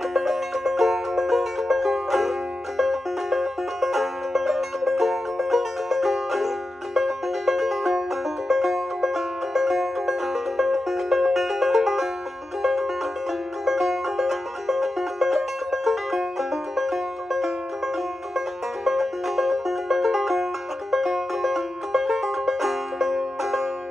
Música